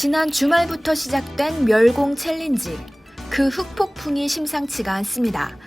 지난 주말부터 시작된 멸공 챌린지. 그 흑폭풍이 심상치가 않습니다.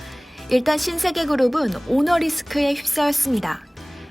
일단 신세계 그룹은 오너 리스크에 휩싸였습니다.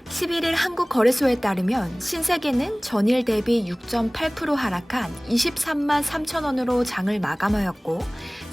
11일 한국거래소에 따르면 신세계는 전일 대비 6.8% 하락한 23만 3천 원으로 장을 마감하였고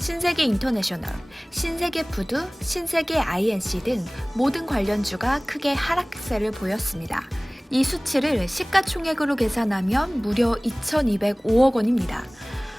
신세계 인터내셔널, 신세계 푸드, 신세계 INC 등 모든 관련주가 크게 하락세를 보였습니다. 이 수치를 시가총액으로 계산하면 무려 2,205억 원입니다.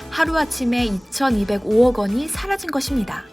하루아침에 2,205억 원이 사라진 것입니다.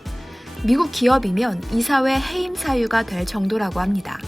미국 기업이면 이사회 해임 사유가 될 정도라고 합니다.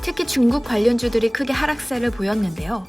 특히 중국 관련주들이 크게 하락세를 보였는데요.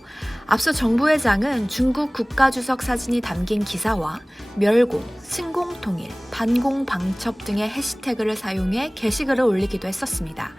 앞서 정부 회장은 중국 국가주석 사진이 담긴 기사와 멸공, 승공통일, 반공방첩 등의 해시태그를 사용해 게시글을 올리기도 했었습니다.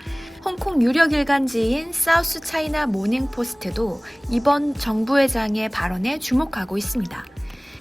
홍콩 유력 일간지인 사우스 차이나 모닝포스트도 이번 정부 회장의 발언에 주목하고 있습니다.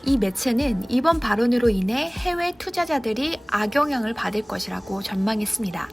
이 매체는 이번 발언으로 인해 해외 투자자들이 악영향을 받을 것이라고 전망했습니다.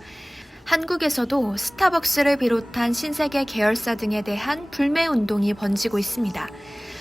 한국에서도 스타벅스를 비롯한 신세계 계열사 등에 대한 불매 운동이 번지고 있습니다.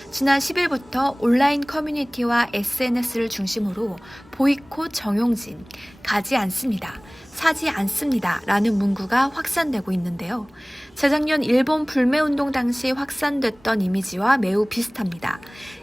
지난 10일부터 온라인 커뮤니티와 SNS를 중심으로 보이콧 정용진, 가지 않습니다. 사지 않습니다. 라는 문구가 확산되고 있는데요. 재작년 일본 불매운동 당시 확산됐던 이미지와 매우 비슷합니다.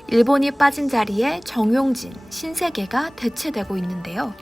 일본이 빠진 자리에 정용진, 신세계가 대체되고 있는데요.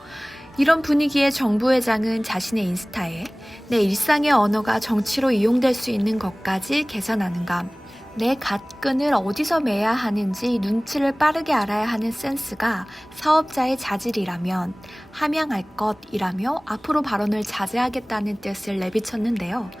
이런 분위기에 정부 회장은 자신의 인스타에 내 일상의 언어가 정치로 이용될 수 있는 것까지 개선하는가 내 갓끈을 어디서 매야 하는지 눈치를 빠르게 알아야 하는 센스가 사업자의 자질이라면 함양할 것이라며 앞으로 발언을 자제하겠다는 뜻을 내비쳤는데요.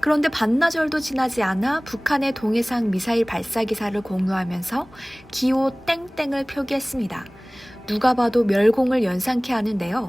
그런데 반나절도 지나지 않아 북한의 동해상 미사일 발사 기사를 공유하면서 기호 땡땡을 표기했습니다. 누가 봐도 멸공을 연상케 하는데요.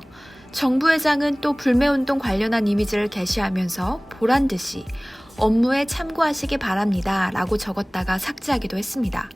정부 회장은 또 불매운동 관련한 이미지를 게시하면서 보란 듯이 업무에 참고하시기 바랍니다. 라고 적었다가 삭제하기도 했습니다.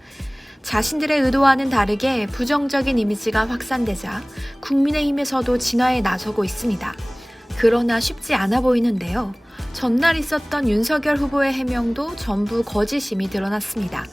자신들의 의도와는 다르게 부정적인 이미지가 확산되자 국민의힘에서도 진화에 나서고 있습니다. 그러나 쉽지 않아 보이는데요. 전날 있었던 윤석열 후보의 해명도 전부 거짓임이 드러났습니다.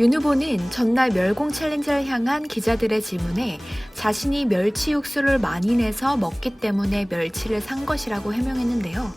윤 후보는 전날 멸공 챌린지를 향한 기자들의 질문에 자신이 멸치 육수를 많이 내서 먹기 때문에 멸치를 산 것이라고 해명했는데요.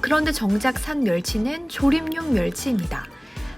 그런데 정작 산 멸치는 조림용 멸치입니다.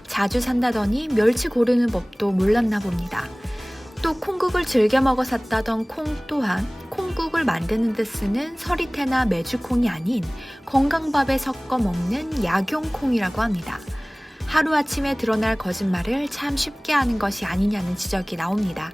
자주 산다더니 멸치 고르는 법도 몰랐나 봅니다. 또 콩국을 즐겨 먹어 샀다던 콩 또한 콩국을 만드는 데 쓰는 서리태나 메주콩이 아닌 건강밥에 섞어 먹는 약용콩이라고 합니다. 하루아침에 드러날 거짓말을 참 쉽게 하는 것이 아니냐는 지적이 나옵니다.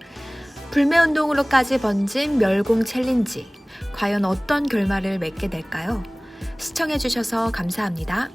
불매운동으로까지 번진 멸공 챌린지. 과연 어떤 결말을 맺게 될까요? 시청해주셔서 감사합니다.